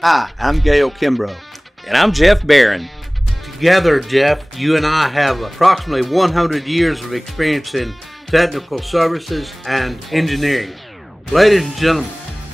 Hi, I'm Gale Kimbrough. And I'm Jeff Barron. Together, Jeff, you and I have approximately 100 years of experience in technical services and engineering. Ladies and gentlemen,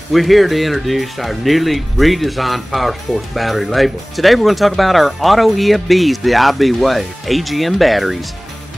we're here to introduce our newly redesigned Power Sports battery label. Today we're going to talk about our Auto EFBs, The IB Wave. AGM batteries.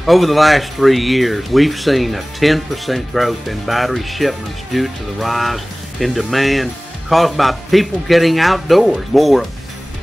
Over the last three years, we've seen a 10% growth in battery shipments due to the rise in demand caused by people getting outdoors. More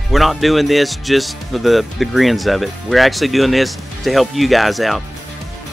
We're not doing this just for the, the grins of it. We're actually doing this to help you guys out.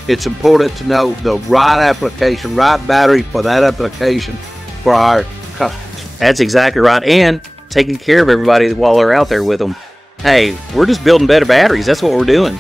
it's important to know the right application, right battery for that application for our customers. That's exactly right. And taking care of everybody while they're out there with them. Hey, we're just building better batteries. That's what we're doing.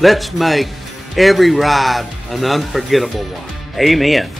Let's make every ride an unforgettable one. Amen.